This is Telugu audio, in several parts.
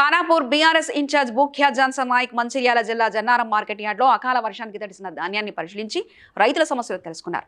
Khanapur BRS incharge Bhukya Johnson Nayak Mancherial జిల్లా జన్నారం మార్కెట్ యార్డ్లో అకాల వర్షానికి తడిసిన ధాన్యాన్ని పరిశీలించి రైతుల సమస్యలు తెలుసుకున్నారు.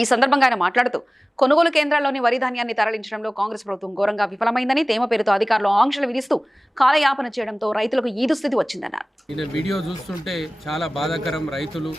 ఈ సందర్భంగా ఆయన మాట్లాడుతూ కొనుగోలు కేంద్రాల్లోని వరి ధాన్యాన్ని తరలించడంలో కాంగ్రెస్ ప్రభుత్వం ఘోరంగా విఫలమైందని తేమ పేరుతో అధికారులు ఆంక్షలు విధిస్తూ కాలయాపన చేయడంతో రైతులకు ఈ దుస్థితి వచ్చిందన్నారు. ఈయన వీడియో చూస్తుంటే చాలా బాధాకరం రైతులు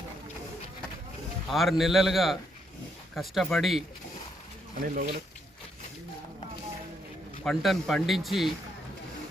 ఆరు నెలలుగా కష్టపడి పంటను పండించి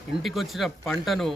ఇంటికొచ్చిన పంటను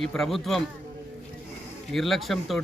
ఈ ప్రభుత్వం నిర్లక్ష్యంతో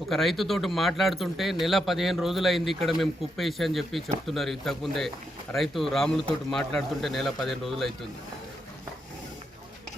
ఒక రైతుతోటి మాట్లాడుతుంటే నెల పదిహేను రోజులైంది ఇక్కడ మేము కుప్పేసి అని చెప్పి చెప్తున్నారు. ఇంతకుముందే రైతు రాములతోటి మాట్లాడుతుంటే నెల పదిహేను రోజులు అవుతుంది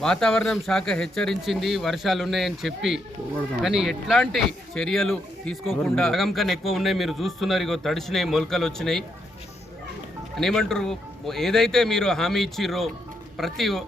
వాతావరణం శాఖ హెచ్చరించింది వర్షాలు ఉన్నాయని చెప్పి. కానీ ఎట్లాంటి చర్యలు తీసుకోకుండా సగం కన్నా ఎక్కువ ఉన్నాయి మీరు చూస్తున్నారు. ఇగో తడిచినాయి మొలకలు వచ్చినాయి. అని ఏమంటారు? ఏదైతే మీరు హామీ ఇచ్చిర్రో ప్రతి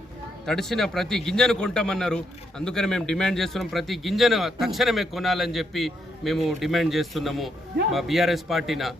తడిసిన ప్రతి గింజను కొంటామన్నారు. అందుకని మేము డిమాండ్ చేస్తున్నాం ప్రతి గింజను తక్షణమే కొనాలని చెప్పి మేము డిమాండ్ చేస్తున్నాము. మా బీఆర్ఎస్ పార్టీన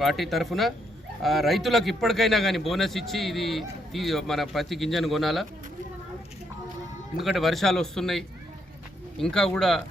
పార్టీ తరఫున. రైతులకు ఇప్పటికైనా కానీ బోనస్ ఇచ్చి ఇది తీ- మన ప్రతి గింజను కొనాలా? ఎందుకంటే వర్షాలు వస్తున్నాయి. ఇంకా కూడా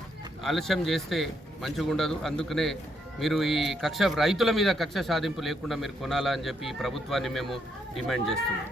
ఆలస్యం చేస్తే మంచిగా ఉండదు అందుకనే మీరు ఈ కక్ష రైతుల మీద కక్ష సాధింపు లేకుండా మీరు కొనాలని చెప్పి ప్రభుత్వాన్ని మేము డిమాండ్ చేస్తున్నాం.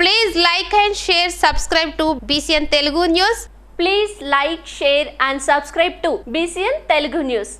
Please like and share subscribe to BCN Telugu news please like share and subscribe to BCN Telugu news